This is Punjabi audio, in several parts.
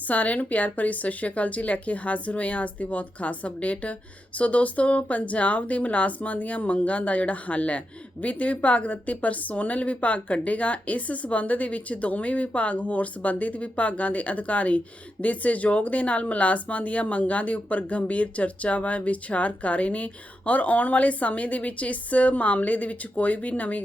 ਸਾਰਿਆਂ ਨੂੰ ਪਿਆਰ ਭਰੀ ਸਤਿ ਸ਼੍ਰੀ ਅਕਾਲ ਜੀ। ਲੈ ਕੇ ਹਾਜ਼ਰ ਹੋਏ ਹਾਂ ਅੱਜ ਦੀ ਬਹੁਤ ਖਾਸ ਅਪਡੇਟ ਸੋ ਦੋਸਤੋ, ਪੰਜਾਬ ਦੇ ਮੁਲਾਜ਼ਮਾਂ ਦੀਆਂ ਮੰਗਾਂ ਦਾ ਜਿਹੜਾ ਹੱਲ ਹੈ, ਵਿੱਤ ਵਿਭਾਗ ਅਤੇ ਪਰਸੋਨਲ ਵਿਭਾਗ ਕੱਢੇਗਾ। ਇਸ ਸਬੰਧ ਦੇ ਵਿੱਚ ਦੋਵੇਂ ਵਿਭਾਗ ਹੋਰ ਸੰਬੰਧਿਤ ਵਿਭਾਗਾਂ ਦੇ ਅਧਿਕਾਰੀ ਦੇ ਸਹਿਯੋਗ ਦੇ ਨਾਲ ਮੁਲਾਜ਼ਮਾਂ ਦੀਆਂ ਮੰਗਾਂ ਦੇ ਉੱਪਰ ਗੰਭੀਰ ਚਰਚਾ ਵਾ, ਵਿਚਾਰ ਕਰ ਰਹੇ ਨੇ ਔਰ ਆਉਣ ਵਾਲੇ ਸਮੇਂ ਦੇ ਵਿੱਚ ਇਸ ਮਾਮਲੇ ਦੇ ਵਿੱਚ ਕੋਈ ਵੀ ਨਵੀਂ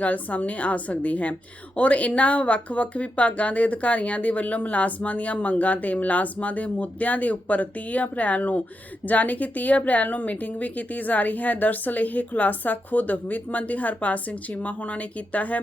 ਗੱਲ ਸਾਹਮਣੇ ਆ ਸਕਦੀ ਹੈ। ਔਰ ਇਨ੍ਹਾਂ ਵੱਖ-ਵੱਖ ਵਿਭਾਗਾਂ ਦੇ ਅਧਿਕਾਰੀਆਂ ਦੇ ਵੱਲੋਂ ਮੁਲਾਜ਼ਮਾਂ ਦੀਆਂ ਮੰਗਾਂ ਤੇ ਮੁਲਾਜ਼ਮਾਂ ਦੇ ਮੁੱਦਿਆਂ ਦੇ ਉੱਪਰ 30 ਅਪ੍ਰੈਲ ਨੂੰ, ਜਾਣੀ ਕਿ 30 ਅਪ੍ਰੈਲ ਨੂੰ ਮੀਟਿੰਗ ਵੀ ਕੀਤੀ ਜਾ ਰਹੀ ਹੈ। ਦਰਸਲ ਇਹ ਖੁਲਾਸਾ ਖੁਦ ਵਿੱਤ ਮੰਤਰੀ ਹਰਪਾਲ ਸਿੰਘ ਚੀਮਾ ਹੋਣਾ ਨੇ ਕੀਤਾ ਹੈ।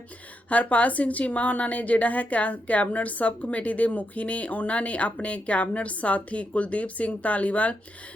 ਹਰਪਾਲ ਸਿੰਘ ਚੀਮਾ ਉਹਨਾਂ ਨੇ ਜਿਹੜਾ ਹੈ ਕੈ- ਕੈਬਨਿਟ ਸਬ ਕਮੇਟੀ ਦੇ ਮੁਖੀ ਨੇ, ਉਹਨਾਂ ਨੇ ਆਪਣੇ ਕੈਬਨਿਟ ਸਾਥੀ ਕੁਲਦੀਪ ਸਿੰਘ ਧਾਲੀਵਾਲ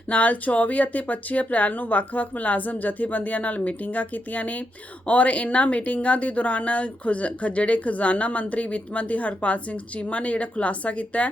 ਨਾਲ 24 ਅਤੇ 25 ਅਪ੍ਰੈਲ ਨੂੰ ਵੱਖ-ਵੱਖ ਮੁਲਾਜ਼ਮ ਜਥੇਬੰਦੀਆਂ ਨਾਲ ਮੀਟਿੰਗਾਂ ਕੀਤੀਆਂ ਨੇ ਔਰ ਇਨ੍ਹਾਂ ਮੀਟਿੰਗਾਂ ਦੇ ਦੌਰਾਨ ਖੁਜ਼- ਖ- ਜਿਹੜੇ ਖਜ਼ਾਨਾ ਮੰਤਰੀ ਵਿੱਤ ਮੰਤਰੀ ਹਰਪਾਲ ਸਿੰਘ ਚੀਮਾ ਨੇ ਜਿਹੜਾ ਖੁਲਾਸਾ ਕੀਤਾ ਹੈ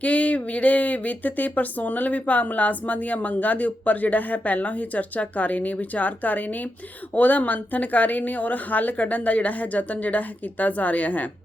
ਕਿ ਜਿਹੜੇ ਵਿੱਤ ਤੇ ਪਰਸੋਨਲ ਵਿਭਾਗ ਮੁਲਾਜ਼ਮਾਂ ਦੀਆਂ ਮੰਗਾਂ ਦੇ ਉੱਪਰ ਜਿਹੜਾ ਹੈ ਪਹਿਲਾਂ ਹੀ ਚਰਚਾ ਕਰ ਰਹੇ ਨੇ, ਵਿਚਾਰ ਕਰ ਰਹੇ ਨੇ, ਉਹਦਾ ਮੰਥਨ ਕਰ ਰਹੇ ਨੇ ਔਰ ਹੱਲ ਕੱਢਣ ਦਾ ਜਿਹੜਾ ਹੈ ਯਤਨ ਜਿਹੜਾ ਹੈ ਕੀਤਾ ਜਾ ਰਿਹਾ ਹੈ।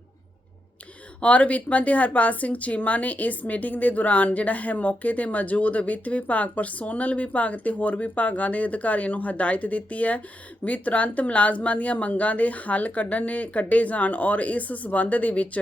ਔਰ ਵਿੱਤ ਮੰਤਰੀ ਹਰਪਾਲ ਸਿੰਘ ਚੀਮਾ ਨੇ ਇਸ ਮੀਟਿੰਗ ਦੇ ਦੌਰਾਨ ਜਿਹੜਾ ਹੈ ਮੌਕੇ ਤੇ ਮੌਜੂਦ ਵਿੱਤ ਵਿਭਾਗ, ਪਰਸੋਨਲ ਵਿਭਾਗ ਤੇ ਹੋਰ ਵਿਭਾਗਾਂ ਦੇ ਅਧਿਕਾਰੀਆਂ ਨੂੰ ਹਦਾਇਤ ਦਿੱਤੀ ਹੈ ਵੀ ਤੁਰੰਤ ਮੁਲਾਜ਼ਮਾਂ ਦੀਆਂ ਮੰਗਾਂ ਦੇ ਹੱਲ ਕੱਢਣੇ, ਕੱਢੇ ਜਾਣ ਔਰ ਇਸ ਸਬੰਧ ਦੇ ਵਿੱਚ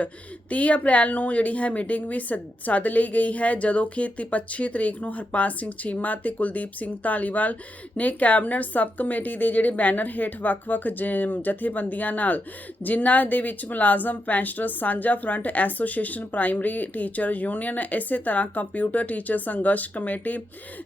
30 ਅਪ੍ਰੈਲ ਨੂੰ ਜਿਹੜੀ ਹੈ ਮੀਟਿੰਗ ਵੀ ਸੱਦ- ਸੱਦ ਲਈ ਗਈ ਹੈ, ਜਦੋਂ ਕਿ 25 ਤਰੀਕ ਨੂੰ ਹਰਪਾਲ ਸਿੰਘ ਚੀਮਾ ਤੇ ਕੁਲਦੀਪ ਸਿੰਘ ਧਾਲੀਵਾਲ ਨੇ ਕੈਬਨਿਟ ਸਬ ਕਮੇਟੀ ਦੇ ਜਿਹੜੇ ਬੈਨਰ ਹੇਠ ਵੱਖ-ਵੱਖ ਜਥੇਬੰਦੀਆਂ ਨਾਲ ਜਿਨ੍ਹਾਂ ਦੇ ਵਿੱਚ ਮੁਲਾਜ਼ਮ, ਪੈਨਸ਼ਨਰ ਸਾਂਝਾ front association primary teacher union ਇਸੇ ਤਰ੍ਹਾਂ ਕੰਪਿਊਟਰ ਟੀਚਰ ਸੰਘਰਸ਼ ਕਮੇਟੀ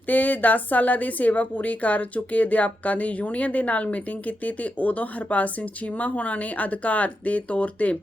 ਤੇ 10 ਸਾਲਾਂ ਦੀ ਸੇਵਾ ਪੂਰੀ ਕਰ ਚੁੱਕੇ ਅਧਿਆਪਕਾਂ ਦੀ ਯੂਨੀਅਨ ਦੇ ਨਾਲ ਮੀਟਿੰਗ ਕੀਤੀ ਤੇ ਉਦੋਂ ਹਰਪਾਲ ਸਿੰਘ ਚੀਮਾ ਹੋਣਾ ਨੇ ਅਧਿਕਾਰ ਦੇ ਤੌਰ ਤੇ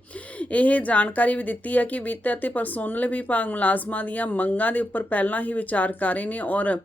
ਇਹ ਜਾਣਕਾਰੀ ਵੀ ਦਿੱਤੀ ਹੈ ਕਿ ਵਿੱਤ ਅਤੇ ਪਰਸੋਨਲ ਵਿਭਾਗ ਮੁਲਾਜ਼ਮਾਂ ਦੀਆਂ ਮੰਗਾਂ ਦੇ ਉੱਪਰ ਪਹਿਲਾਂ ਹੀ ਵਿਚਾਰ ਕਰ ਰਹੇ ਨੇ ਔਰ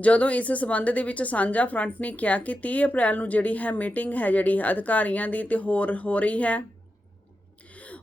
ਜਦੋਂ ਇਸ ਸਬੰਧ ਦੇ ਵਿੱਚ ਸਾਂਝਾ ਫਰੰਟ ਨੇ ਕਿਹਾ ਕਿ 30 ਅਪ੍ਰੈਲ ਨੂੰ ਜਿਹੜੀ ਹੈ ਮੀਟਿੰਗ ਹੈ ਜਿਹੜੀ ਅਧਿਕਾਰੀਆਂ ਦੀ ਤੇ ਹੋਰ ਹੋ ਰਹੀ ਹੈ।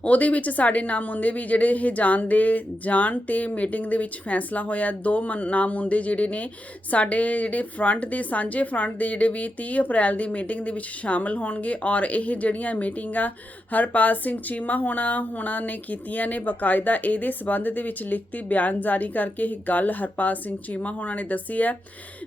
ਉਹਦੇ ਵਿੱਚ ਸਾਡੇ ਨਾਮ ਹੁੰਦੇ ਵੀ ਜਿਹੜੇ ਇਹ ਜਾਣਦੇ, ਜਾਣ ਤੇ ਮੀਟਿੰਗ ਦੇ ਵਿੱਚ ਫੈਸਲਾ ਹੋਇਆ। ਦੋ ਮਨ- ਨਾਮ ਹੁੰਦੇ ਜਿਹੜੇ ਨੇ, ਸਾਡੇ ਜਿਹੜੇ ਫਰੰਟ ਦੇ, ਸਾਂਝੇ ਫਰੰਟ ਦੇ ਜਿਹੜੇ ਵੀ 30 ਅਪ੍ਰੈਲ ਦੀ ਮੀਟਿੰਗ ਦੇ ਵਿੱਚ ਸ਼ਾਮਲ ਹੋਣਗੇ ਔਰ ਇਹ ਜਿਹੜੀਆਂ ਮੀਟਿੰਗਾਂ ਹਰਪਾਲ ਸਿੰਘ ਚੀਮਾ ਹੋਣਾ ਹੋਣਾ ਨੇ ਕੀਤੀਆਂ ਨੇ, ਬਕਾਇਦਾ ਇਹਦੇ ਸਬੰਧ ਦੇ ਵਿੱਚ ਲਿਖਤੀ ਬਿਆਨ ਜਾਰੀ ਕਰਕੇ ਇਹ ਗੱਲ ਹਰਪਾਲ ਸਿੰਘ ਚੀਮਾ ਹੋਣਾ ਨੇ ਦੱਸੀ ਹੈ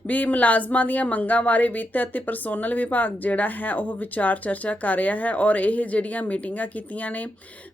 ਵੀ ਮੁਲਾਜ਼ਮਾਂ ਦੀਆਂ ਮੰਗਾਂ ਬਾਰੇ ਵਿੱਤ ਅਤੇ ਪਰਸੋਨਲ ਵਿਭਾਗ ਜਿਹੜਾ ਹੈ ਉਹ ਵਿਚਾਰ ਚਰਚਾ ਕਰ ਰਿਹਾ ਹੈ ਔਰ ਇਹ ਜਿਹੜੀਆਂ ਮੀਟਿੰਗਾਂ ਕੀਤੀਆਂ ਨੇ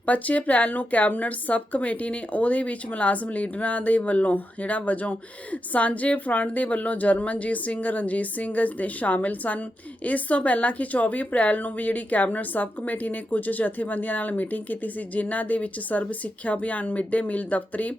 25 ਅਪ੍ਰੈਲ ਨੂੰ ਕੈਬਨਿਟ ਸਬ ਕਮੇਟੀ ਨੇ ਉਹਦੇ ਵਿੱਚ ਮੁਲਾਜ਼ਮ ਲੀਡਰਾਂ ਦੇ ਵੱਲੋਂ, ਜਿਹੜਾ ਵਜੋਂ ਸਾਂਝੇ ਫਰੰਟ ਦੇ ਵੱਲੋਂ ਜਰਮਨਜੀਤ ਸਿੰਘ, ਰਣਜੀਤ ਸਿੰਘ ਦੇ ਸ਼ਾਮਿਲ ਸਨ। ਇਸ ਤੋਂ ਪਹਿਲਾਂ ਕਿ 24 ਅਪ੍ਰੈਲ ਨੂੰ ਵੀ ਜਿਹੜੀ ਕੈਬਨਿਟ ਸਬ ਕਮੇਟੀ ਨੇ ਕੁਝ ਜਥੇਬੰਦੀਆਂ ਨਾਲ ਮੀਟਿੰਗ ਕੀਤੀ ਸੀ, ਜਿਨ੍ਹਾਂ ਦੇ ਵਿੱਚ ਸਰਬ ਸਿੱਖਿਆ ਅਭਿਆਨ, ਮਿਡ ਡੇ ਮੀਲ ਦਫ਼ਤਰੀ,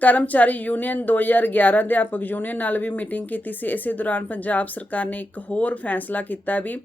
ਕਰਮਚਾਰੀ ਯੂਨੀਅਨ 2011 ਅਧਿਆਪਕ ਯੂਨੀਅਨ ਨਾਲ ਵੀ ਮੀਟਿੰਗ ਕੀਤੀ ਸੀ। ਇਸੇ ਦੌਰਾਨ ਪੰਜਾਬ ਸਰਕਾਰ ਨੇ ਇੱਕ ਹੋਰ ਫੈਸਲਾ ਕੀਤਾ ਵੀ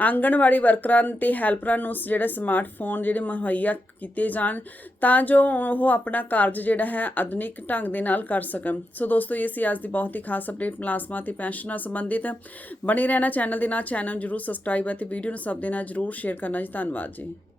ਆਂਗਣਵਾੜੀ ਵਰਕਰਾਂ ਤੇ ਹੈਲਪਰਾਂ ਨੂੰ ਜਿਹੜੇ ਸਮਾਰਟਫੋਨ ਜਿਹੜੇ ਮੁਹੱਈਆ ਕੀਤੇ ਜਾਣ ਤਾਂ ਜੋ ਉਹ ਆਪਣਾ ਕਾਰਜ ਜਿਹੜਾ ਹੈ ਆਧੁਨਿਕ ਢੰਗ ਦੇ ਨਾਲ ਕਰ ਸਕਣ। ਸੋ ਦੋਸਤੋ, ਇਹ ਸੀ ਅੱਜ ਦੀ ਬਹੁਤ ਹੀ ਖਾਸ ਅਪਡੇਟ ਮੁਲਾਜ਼ਮਾਂ ਤੇ ਨਾਲ ਸੰਬੰਧਿਤ। ਬਣੇ ਰਹਿਣਾ ਚੈਨਲ ਦੇ ਨਾਲ ਚੈਨਲ ਜਰੂਰ ਸਬਸਕ੍ਰਾਈਬ ਅਤੇ ਵੀਡੀਓ ਨੂੰ ਸਭ ਦੇ ਨਾਲ ਜਰੂਰ ਸ਼ੇਅਰ ਕਰਨਾ ਜੀ। ਧੰਨਵਾਦ ਜੀ।